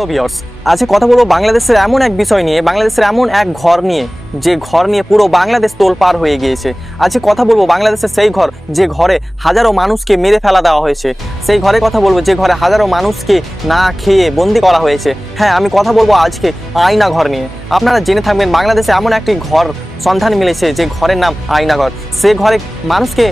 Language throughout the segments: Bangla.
হ্যালো ভিওর্স আজকে কথা বলব বাংলাদেশের এমন এক বিষয় নিয়ে, বাংলাদেশের এমন এক ঘর নিয়ে, যে ঘর নিয়ে পুরো বাংলাদেশ তোল পার হয়ে গিয়েছে। আজকে কথা বলব বাংলাদেশের সেই ঘর, যে ঘরে হাজারো মানুষকে মেরে ফেলা দেওয়া হয়েছে। সেই ঘরে কথা বলব যে ঘরে হাজারো মানুষকে না খেয়ে বন্দি করা হয়েছে। হ্যাঁ আমি কথা বলব আজকে আয়না ঘর নিয়ে। আপনারা জেনে থাকবেন, বাংলাদেশে এমন একটি ঘর সন্ধান মিলেছে, যে ঘরের নাম আয়না ঘর। সে ঘরে মানুষকে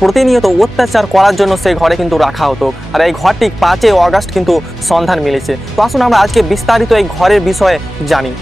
প্রতিনিয়ত অত্যাচার করার জন্য সেই ঘরে কিন্তু রাখা হতো। আর এই ঘরটি পাঁচই অগাস্ট কিন্তু সন্ধান মিলেছে। তো আসুন আমরা আজকে বিস্তারিত এই ঘরের বিষয়ে জানি।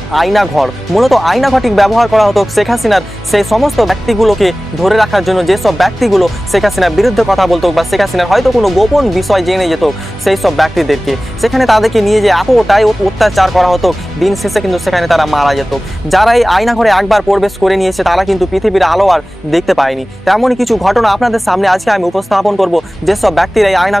আয়না ঘর মূলত আয়না ঘরটি ব্যবহার করা হতো শেখ হাসিনার। সেই সমস্ত ব্যক্তিগুলোকে ধরে রাখার জন্য যেসব ব্যক্তিগুলো শেখ হাসিনার বিরুদ্ধে কথা বলতো বা শেখ হাসিনার হয়তো কোনো গোপন বিষয় জেনে যেত, সেই সব ব্যক্তিদেরকে। সেখানে তাদেরকে নিয়ে যে এতটাই অত- অত্যাচার করা হতো, দিন শেষে কিন্তু সেখানে তারা মারা যেত। যারা এই আয়না ঘরে একবার প্রবেশ করে নিয়েছে, তারা কিন্তু পৃথিবীর আলো আর দেখতে পায়নি। তেমনই কিছু ঘটনা আপনাদের সামনে আজকে আমি উপস্থাপন করব, যেসব ব্যক্তিরা এই আয়না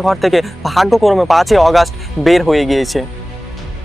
ঘর থেকে ভাগ্যক্রমে পাঁচই অগাস্ট বের হয়ে গিয়েছে।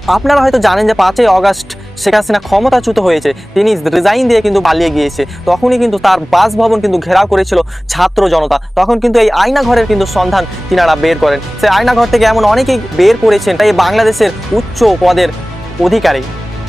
আপনারা হয়তো জানেন যে পাঁচই অগাস্ট শেখ হাসিনা ক্ষমতাচ্যুত হয়েছে, তিনি রিজাইন দিয়ে কিন্তু পালিয়ে গিয়েছে। তখনই কিন্তু তার বাসভবন কিন্তু ঘেরাও করেছিল ছাত্র জনতা। তখন কিন্তু এই আয়নাঘরের কিন্তু সন্ধান তিনারা বের করেন। সেই আয়নাঘর থেকে এমন অনেকেই বের করেছেন, তাই বাংলাদেশের উচ্চ পদের অধিকারী।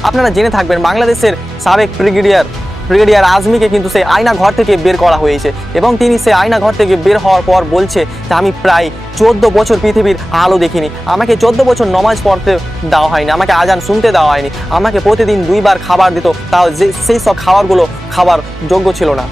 আপনারা জেনে থাকবেন, বাংলাদেশের সাবেক ব্রিগেডিয়ার ব্রিগেডিয়ার আজমিকে কিন্তু সেই আয়না ঘর থেকে বের করা হয়েছে এবং তিনি সেই আয়না ঘর থেকে বের হওয়ার পর বলছে যে, আমি প্রায় চোদ্দ বছর পৃথিবীর আলো দেখিনি। আমাকে চোদ্দ বছর নমাজ পড়তে দেওয়া হয়নি, আমাকে আজান শুনতে দেওয়া হয়নি। আমাকে প্রতিদিন দুইবার খাবার দিত, তাও যে, সেই সব খাবারগুলো খাবার যোগ্য ছিল না।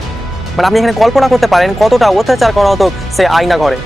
মানে আপনি এখানে কল্পনা করতে পারেন কতটা অত্যাচার করা হতো সেই আয়না ঘরে।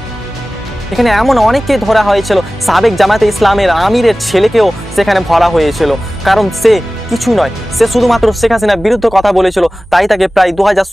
এখানে এমন অনেককে ধরা হয়েছিল। সাবেক জামাতে ইসলামের আমিরের ছেলেকেও সেখানে ভরা হয়েছিল। কারণ সে কিছু নয়। সে শুধুমাত্র শেখ হাসিনার বিরুদ্ধে কথা বলেছিল, তাই তাকে প্রায় দু হাজার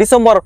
ডিসেম্বর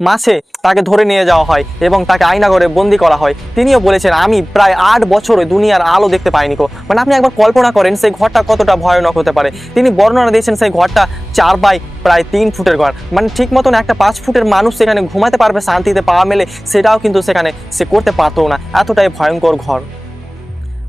মাসে তাকে ধরে নিয়ে যাওয়া হয় এবং তাকে আয়নাগরে বন্দি করা হয়। তিনিও বলেছেন, আমি প্রায় আট বছরে দুনিয়ার আলো দেখতে পাইনি কো। মানে আপনি একবার কল্পনা করেন, সেই ঘরটা কতটা ভয়ানক হতে পারে। তিনি বর্ণনা দিয়েছেন, সেই ঘরটা চার বাই প্রায় তিন ফুটের ঘর। মানে ঠিক মতন একটা পাঁচ ফুটের মানুষ সেখানে ঘুমাতে পারবে, শান্তিতে পাওয়া মেলে, সেটাও কিন্তু সেখানে সে করতে পারতো না। এতটাই ভয়ঙ্কর ঘর।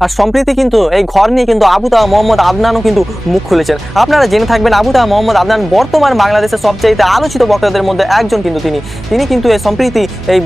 আর সম্প্রতি কিন্তু এই ঘর নিয়ে কিন্তু আবু মোহাম্মদ আদনানও কিন্তু মুখ খুলেছেন। আপনারা জেনে থাকবেন, আবু মোহাম্মদ আদনান বর্তমান বাংলাদেশের সবচেয়ে আলোচিত বক্তাদের মধ্যে একজন কিন্তু তিনি। তিনি কিন্তু এই সম্প্রীতি, এই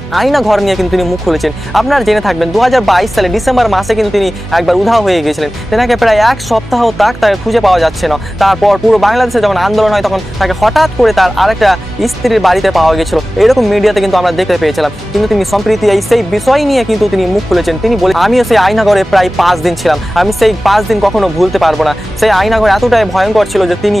আয়না ঘর নিয়ে কিন্তু তিনি মুখ খুলেছেন। আপনারা জেনে থাকবেন দু হাজার বাইশ সালে ডিসেম্বর মাসে কিন্তু তিনি একবার উধাও হয়ে গিয়েছিলেন। তেনাকে প্রায় এক সপ্তাহ তাক তাকে খুঁজে পাওয়া যাচ্ছে না। তারপর পুরো বাংলাদেশে যখন আন্দোলন হয়, তখন তাকে হঠাৎ করে তার আরেকটা স্ত্রীর বাড়িতে পাওয়া গেছিল এরকম মিডিয়াতে কিন্তু আমরা দেখতে পেয়েছিলাম। কিন্তু তিনি সম্প্রীতি এই সেই বিষয় নিয়ে কিন্তু তিনি মুখ খুলেছেন। তিনি বলে, আমিও সেই আয়নাঘরে প্রায় পাঁচ দিন ছিলাম। আমি সেই পাঁচ দিন কখনো ভুলতে পারব না। সেই আয়নাঘর এতটাই ভয়ঙ্কর ছিল যে তিনি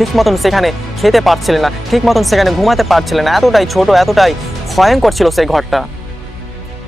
ঠিক মতন সেখানে খেতে পারছিলেন না ঠিক মতন সেখানে ঘুমাতে পারছিলেন না। এতটাই ছোট, এতটাই ভয়ঙ্কর ছিল সেই ঘরটা।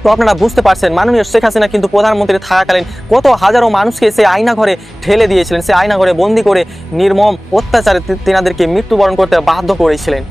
তো আপনারা বুঝতে পারছেন, মাননীয় শেখ হাসিনা কিন্তু প্রধানমন্ত্রী থাকাকালীন কত হাজারো মানুষকে সেই আয়না ঘরে ঠেলে দিয়েছিলেন, সেই আয়না ঘরে বন্দি করে নির্মম অত্যাচারে তিনাদেরকে মৃত্যুবরণ করতে বাধ্য করেছিলেন।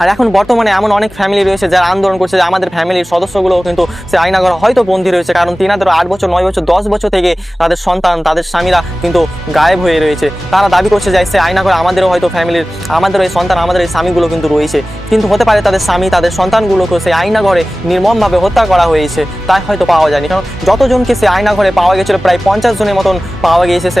আর এখন বর্তমানে এমন অনেক ফ্যামিলি রয়েছে যারা আন্দোলন করছে যে আমাদের ফ্যামিলির সদস্যগুলো কিন্তু সে আয়নাঘর হয়তো বন্দী রয়েছে। কারণ তিনাদের আট বছর, নয় বছর, দশ বছর থেকে তাদের সন্তান, তাদের স্বামীরা কিন্তু গায়েব হয়ে রয়েছে। তারা দাবি করছে যে সে আয়নাঘর আমাদেরও হয়তো ফ্যামিলির আমাদের এই সন্তান, আমাদের এই স্বামীগুলো কিন্তু রয়েছে। কিন্তু হতে পারে তাদের স্বামী, তাদের সন্তানগুলোকে সেই আয়নাঘরে নির্মমভাবে হত্যা করা হয়েছে, তাই হয়তো পাওয়া যায়নি। কারণ যতজনকে সে আয়নাঘরে পাওয়া গেছিল, প্রায় পঞ্চাশ জনের মতন পাওয়া গিয়েছে সে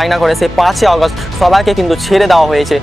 আয়নাঘরে সে পাঁচই আগস্ট সবাইকে কিন্তু ছেড়ে দেওয়া হয়েছে।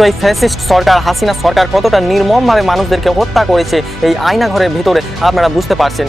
তো এই ফ্যাসিস্ট সরকার হাসিনা সরকার কতটা নির্মমভাবে মানুষদেরকে হত্যা করেছে এই আয়না ঘরের ভিতরে, আপনারা বুঝতে পারছেন।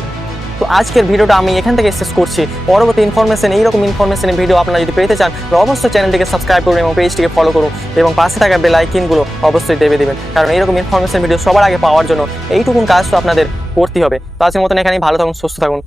তো আজকের ভিডিওটা আমি এখান থেকে শেষ করছি। পরবর্তী ইনফরমেশন এইরকম ইনফরমেশনের ভিডিও আপনারা যদি পেতে চান, তো অবশ্যই চ্যানেলটিকে সাবস্ক্রাইব করুন এবং পেজটিকে ফলো করুন এবং পাশে থাকা বেল আইকনগুলো অবশ্যই দেবে দেবেন। কারণ এইরকম ইনফরমেশন ভিডিও সবার আগে পাওয়ার জন্য এইটুকুন কাজ তো আপনাদের করতে হবে। তো আজকের মতন এখানেই, ভালো থাকুন, সুস্থ থাকুন।